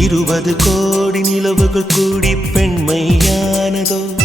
இருபது கோடி நிலவுகள் கூடி பெண்மையானதோ?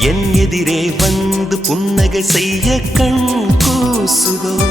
என் எதிரே வந்து புன்னகை செய்ய கண் கூசுதோ?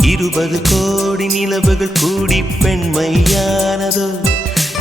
இருபது கோடி நிலவுகள் கூடி பெண்மையானதோ?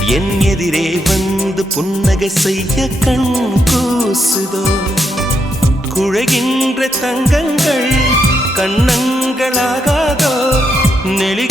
என் எதிரே வந்து புன்னகை செய்ய கண் கூசுதோ? குழகின்ற தங்கங்கள் கண்ணங்களாகாதோ? நெளி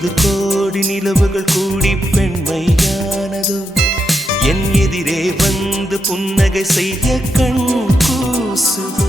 முப்பது கோடி நிலவுகள் கூடி பெண்மையானதோ? என் எதிரே வந்து புன்னகை செய்ய கண் கூசுதோ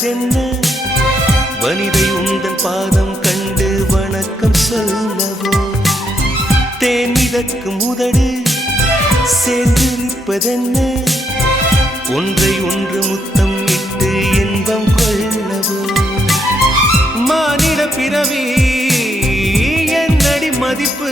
வந்ததென்ன வனிதை உந்தன் பாதம் கண்டு வணக்கம் சொல்லவோ? தேன் முதடு உதடு சேர்ந்திருப்பதென்ன ஒன்றை ஒன்று முத்தம் இட்டு இன்பம் கொள்ளவோ? மானிட பிறவி என்னடி மதிப்பு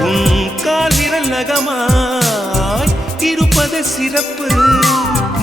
உன் கால் விரல் நகமாய் இருப்பது சிறப்பு.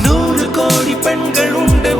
நூறு கோடி பெண்கள் உண்டு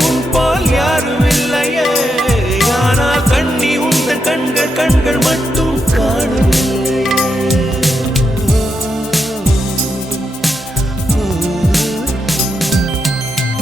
கண்கள் மட்டும் காணவில்லையே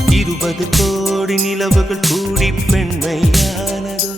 இருபது கோடி நிலவுகள் கூடி பெண்மையானதோ.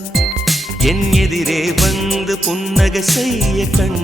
என் எதிரே வந்து புன்னகை செய்ய கண்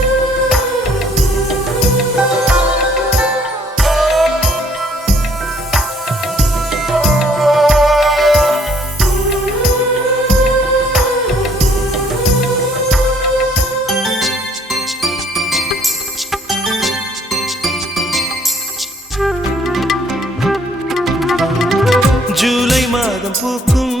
மாதம் பூக்கும்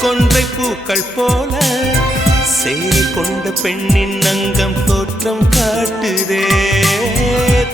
கொன்றை பூக்கள் போல சேரி கொண்ட பெண்ணின் அங்கம் தோற்றம் காட்டுதே.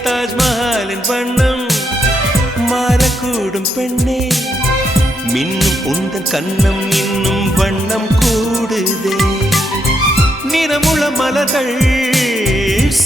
தாஜ்மஹாலின் வண்ணம் மாறக்கூடும் பெண்ணே. மின்னும் உந்தன் கண்ணம் இன்னும் வண்ணம் கூடுதே. நிறமுள மலர்கள்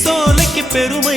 சோலைக்கு பெருமை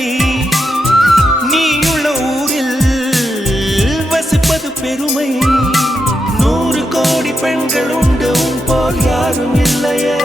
பெண்கள் உண்டு உன் போல் யாரும் இல்லையே.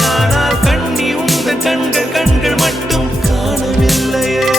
ஆனால் கண்ணி உந்த கண்கள் கண்கள் மட்டும் காணவில்லையே.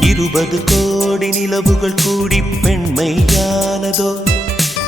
இருபது கோடி நிலவுகள் கூடி பெண்மையானதோ?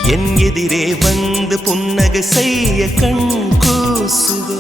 என் எதிரே வந்து புன்னகை செய்ய கண் கூசுதோ?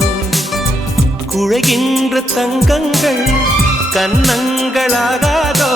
குழைகின்ற தங்கங்கள் கன்னங்களாகாதோ?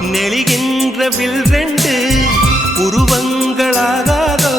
நெளிகின்ற வில் ரெண்டு புருவங்களாகாதோ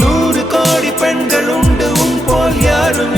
நூறு கோடி பெண்கள் உண்டு உன் போல் யாரும்